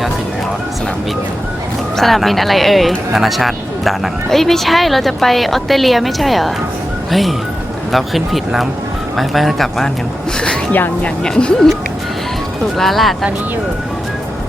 ที่เราถึงแล้วสนามบินสนามบินอะไรเอ่ย นานาชาติดานัง เอ้ยไม่ใช่เราจะไปออสเตรเลียไม่ใช่เหรอ เฮ้ย เราขึ้นผิดลำไปไปกลับบ้านกัน ยังยังยังถูกแล้วล่ะตอนนี้อยู่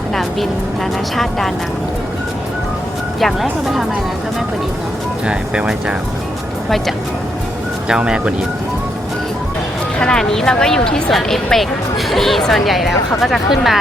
สนามบินนานาชาติดานัง อย่างแรกเราไปทำอะไรนะเจ้าแม่กวนอิมเนาะใช่ ไปไหว้เจ้าไปจะเจ้าแม่กวนอิม ขณะนี้เราก็อยู่ที่สวนเอเปกมีส่วนใหญ่แล้วเขาก็จะขึ้นมา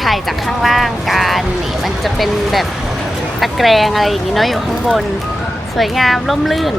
ถ่ายจากข้างล่างกันนี่มันจะเป็นแบบตะแกรงอะไรอย่างนี้เนาะอยู่ข้างบน สวยงามร่มรื่น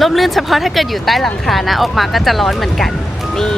ร่มรื่นเฉพาะถ้าเกิดอยู่ใต้หลังคานะ ออกมาก็จะร้อนเหมือนกัน นี่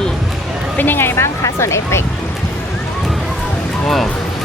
เป็นยังไงบ้างคะส่วนเอเปกโอ้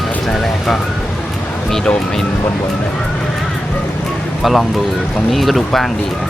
แล้วใจแรกก็มีโดมอินบนบนๆด้วยก็ลองดูตรงนี้ก็ดูกว้างดีนะ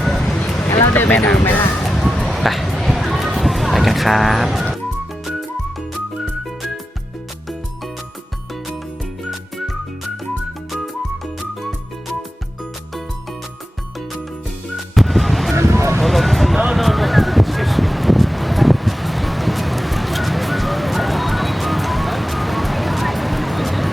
งั้นเราเดินไปดูไหมล่ะ ไปไป กันครับ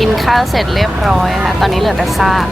กินข้าวเสร็จเรียบร้อยค่ะตอนนี้เหลือแต่ซาก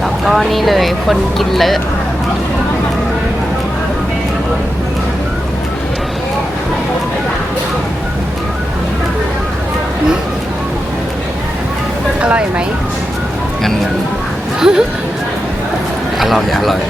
แล้วก็นี่เลยคนกินเลอะอร่อยไหมงั้นงั้นอร่อยอร่อย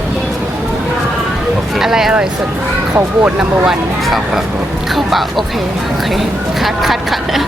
โอเคอะไรอร่อยสุดขอโหวต number one ข้าวครับเข้าเปล่าโอเค โอเค คัดคัดคัดที่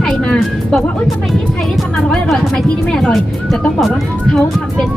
ไทยมา บอกว่าอุ้ยทำไมที่ไทยได้ทำอร่อยอร่อยทำไมที่นี่ไม่อร่อย จะต้องบอกว่าเขาทำเป็น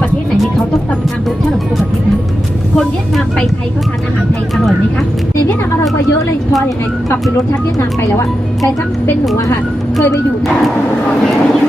ประเทศไหนเนี่ยเขาต้องทำตามรสชาติของตัวประเทศนั้นคนเวียดนามไปไทยเขาทานอาหารไทยอร่อยไหมคะในเวียดนามอร่อยกว่าเยอะเลยพออย่างไงปรับเป็นรสชาติเวียดนามไปแล้วอะแต่ถ้าเป็นหนูอะค่ะ เคยไปอยู่ที่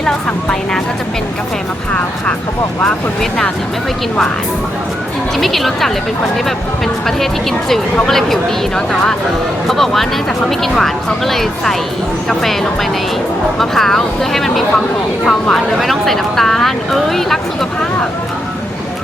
ที่เราสั่งไปนะก็จะเป็นกาแฟมะพร้าวค่ะ เขาบอกว่าคนเวียดนามเนี่ยไม่ค่อยกินหวาน จริงไม่กินรสจัดเลยเป็นคนที่แบบเป็นประเทศที่กินจืดเขาก็เลยผิวดีเนาะแต่ว่าเขาบอกว่าเนื่องจากเขาไม่กินหวานเขาก็เลยใส่กาแฟลงไปในมะพร้าวเพื่อให้มันมีความหอมความหวานโดยไม่ต้องใส่น้ำตาล เอ้ยรักสุขภาพ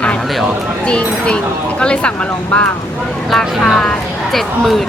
หนาเลยเหรอจริงจริงก็เลยสั่งมาลองบ้าง ราคาเจ็ดหมื่น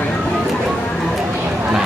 ไหน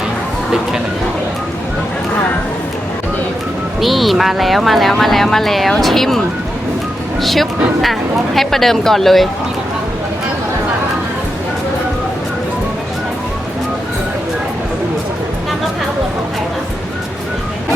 เด็กแค่ไหน นี่มาแล้วมาแล้วมาแล้วมาแล้วชิม ชึบ อะ ให้ประเดิมก่อนเลย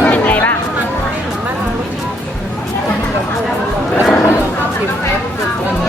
เป็นไงบ้างมัน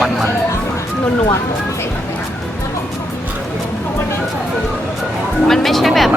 มันนัวนัวมันไม่ใช่แบบ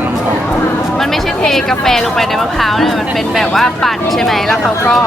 มันไม่ใช่เทกาแฟลงไปในมะพร้าวเนี่ยมัน เป็นแบบว่าปั่นใช่ไหมแล้วเขาก็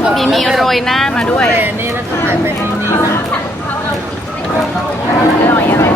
เออมีมีโรยหน้ามาด้วยนี่แล้วก็ใส่ไปในนี้นะอร่อยอร่อย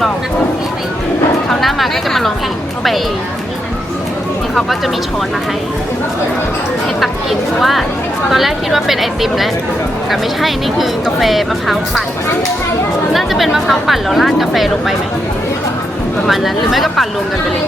ต้องเขาหน้ามาก็จะมาลองอีกแปลกดีนี่เขาก็จะมีช้อนมาให้ ให้ตักกินเพราะว่า ตอนแรกคิดว่าเป็นไอติมแล้ว แต่ไม่ใช่นี่คือกาแฟมะพร้าวปั่น ป็นมะพร้าวปั่นแล้วราดกาแฟลงไปไหม ประมาณนั้น หรือไม่ก็ปั่นรวมกันไปเลย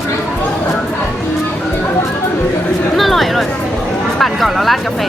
น่าอร่อยอร่อย ปั่นก่อนแล้วราดกาแฟ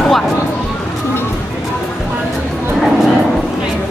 ชั่ว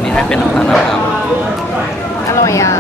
นี่ให้เป็นน้ำตาลมะพร้าวอร่อยอะ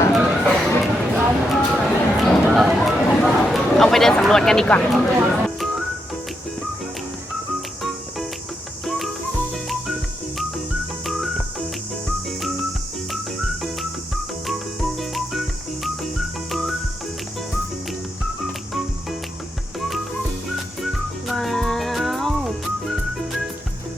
เอาไปเดินสำรวจกันดีกว่า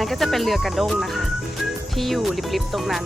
นั้นก็จะเป็นเรือกระด้งนะคะ ที่อยู่ริบๆตรงนั้น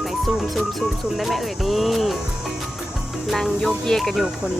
ไหนซูมซูมซูมซูมได้ไหมเอ่ยนี่นั่งโยกเยกกันอยู่คน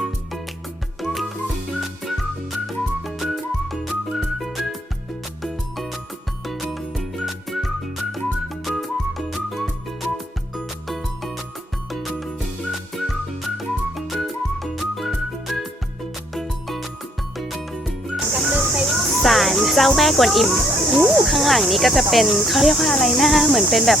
เจ้าแม่กวนอิมอู้ข้างหลังนี้ก็จะเป็นเขาเรียกว่าอะไรนะเหมือนเป็นแบบ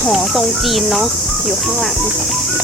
หอทรงจีนเนาะอยู่ข้างหลัง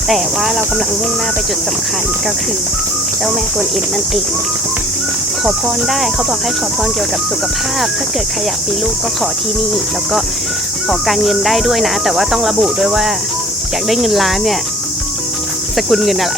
แต่ว่าเรากำลังมุ่งหน้าไปจุดสำคัญก็คือเจ้าแม่กวนอิมนั่นเอง ขอพรได้เขาบอกให้ขอพรเกี่ยวกับสุขภาพ ถ้าเกิดใครอยากมีลูกก็ขอที่นี่ แล้วก็ขอการเงินได้ด้วยนะ แต่ว่าต้องระบุด้วยว่าอยากได้เงินล้านเนี่ยสกุลเงินอะไร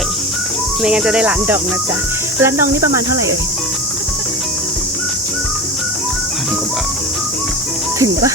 ไม่งั้นจะได้ล้านดองนะจ๊ะล้านดองนี่ประมาณเท่าไหร่เอ่ย ถึงปะ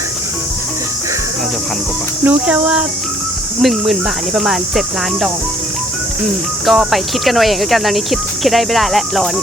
น่าจะพันกว่าบาทรู้แค่ว่าหนึ่งหมื่นบาทนี่ประมาณเจ็ดล้านดอง อืม ก็ไปคิดกันเอาเองแล้วกันตอนนี้คิดคิดได้ไม่ได้และร้อน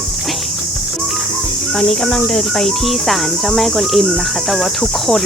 ตอนนี้กำลังเดินไปที่ศาลเจ้าแม่กวนอิมนะคะ แต่ว่าทุกคน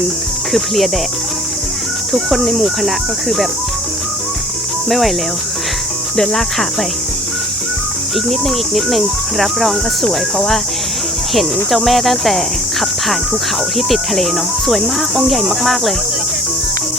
คือเพลียแดด ทุกคนในหมู่คณะก็คือแบบไม่ไหวแล้ว เดินลากขาไป อีกนิดนึงอีกนิดนึงรับรองว่าสวย เพราะว่าเห็นเจ้าแม่ตั้งแต่ ขับผ่านภูเขาที่ติดทะเลเนาะสวยมากองค์ใหญ่มากๆเลย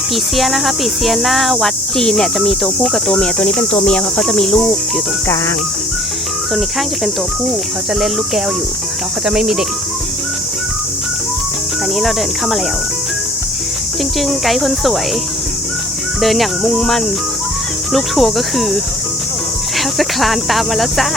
ปีเซียนะคะ ปีเซียหน้าวัดจีนเนี่ยจะมีตัวผู้กับตัวเมียตัวนี้เป็นตัวเมียเพราะเขาจะมีลูกอยู่ตรงกลาง ส่วนอีกข้างจะเป็นตัวผู้เขาจะเล่นลูกแก้วอยู่เนาะเขาจะไม่มีเด็ก ตอนนี้เราเดินเข้ามาแล้ว จริง ๆ ไกด์คนสวย เดินอย่างมุ่งมั่น ลูกทัวร์ก็คือแทบจะคลานตามมาแล้วจ้า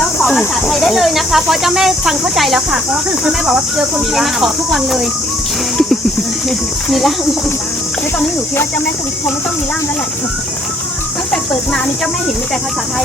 แล้วขอภาษาไทยได้เลยนะคะ เพราะเจ้าแม่ฟังเข้าใจแล้วค่ะ เพราะว่าเจ้าแม่บอกว่าเจอคนไทยมาขอทุกวันเลย มีล่ามแล้วตอนนี้หนูคิดว่าเจ้าแม่คงคงไม่ต้องมีล่ามแล้วแหละ ตั้งแต่เปิดมานี่เจ้าแม่เห็นมีแต่ภาษาไทย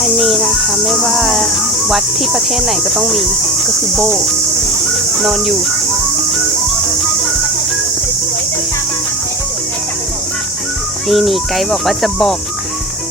อันนี้นะคะไม่ว่าวัดที่ประเทศไหนก็ต้องมีก็คือโบ นอนอยู่ นี่นี่ไกด์บอกว่าจะบอก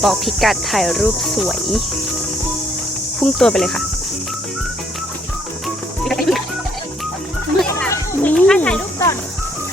บอกพิกัดถ่ายรูปสวย พุ่งตัวไปเลยค่ะนี่ถ้าถ่ายรูปก่อน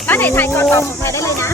ถ้าไหนถ่ายก่อนบอกถ่ายได้เลยนะ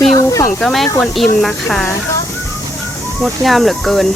วิวของเจ้าแม่กวนอิมนะคะ งดงามเหลือเกิน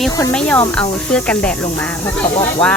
มีคนไม่ยอมเอาเสื้อกันแดดลงมา เพราะเขาบอกว่า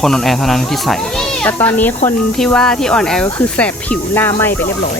คนออนแอร์เท่านั้นที่ใส่ แต่ตอนนี้คนที่ว่าที่อ่อนแอก็คือแสบผิวหน้าไหม้ไปเรียบร้อย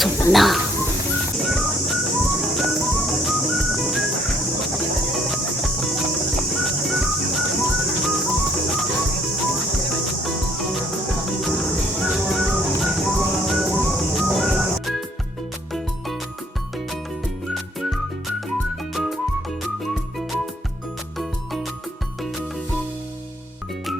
สมหน้า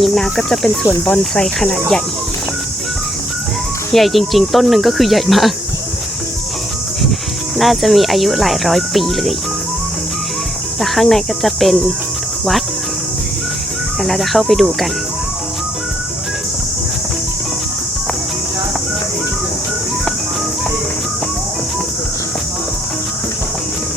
นี้นะก็จะเป็นสวนบอนไซขนาดใหญ่ ใหญ่จริง ๆ ต้นหนึ่งก็คือใหญ่มาก น่าจะมีอายุหลายร้อยปีเลย แล้วข้างในก็จะเป็นวัดเดี๋ยวเราจะเข้าไปดูกัน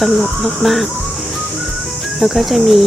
สงบมากๆ แล้วก็จะมี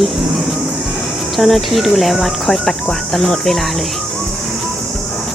เจ้าหน้าที่ดูแลวัดคอยปัดกวาดตลอดเวลาเลย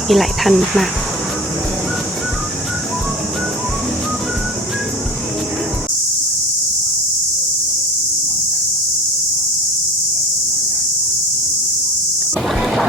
มีหลายท่านมาก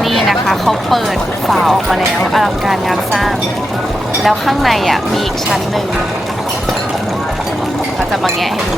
นี่นะคะเขาเปิดฝาออกมาแล้วอลังการงานสร้าง แล้วข้างในอะมีอีกชั้นหนึ่ง จะมาแงะให้ดู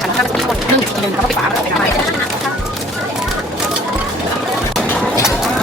ขันข้างที่หมดหนึ่งหนึ่งเขาไปฝาแล้วไปทำไม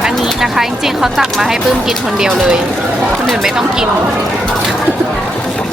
อันนี้นะคะ จริงๆเขาตักมาให้ปื้มกินคนเดียวเลย คนอื่นไม่ต้องกิน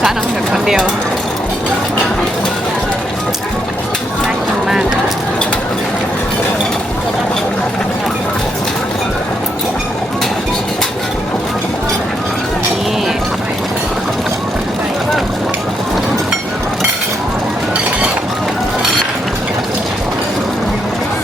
ข้าน้องเห็นคนเดียว น่ากินมากค่ะนี่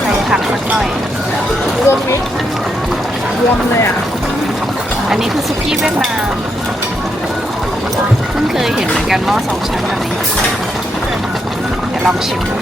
ใส่ผักสักหน่อย รวมมิรวมเลยอะ อันนี้คือซุกี้เวียดนามเพิ่งเคยเห็นเหมือน กันหม้อสองชั้นแบบนี้ เดี๋ยวลองชิมดูอ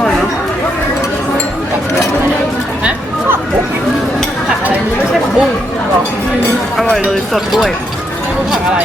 ร่อยเนอะฮะผักอะไรไม่ใช่ผักบุ้งหรออร่อยเลยสดด้วยผักอะไร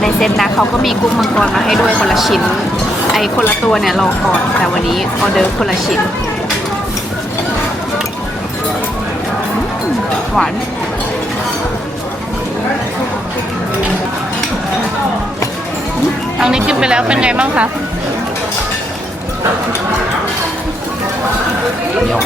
ในเซตนะเขาก็มีกุ้งมังกรมาให้ด้วยคนละชิ้น ไอ้คนละตัวเนี่ยรอก่อน แต่วันนี้ออเดอร์คนละชิ้น หวาน อันนี้กินไปแล้วเป็นไงบ้างคะเปรี้ยว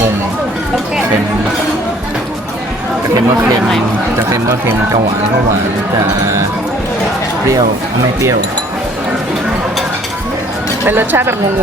งงเป็นจะเค็มว่าเค็มจะเค็มว่าเค็มจะหวานก็หวานจะเปรี้ยวไม่เปรี้ยว เป็นรสชาติแบบงงๆ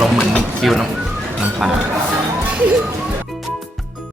ลงเหมือนคิวน้ำน้ำปลา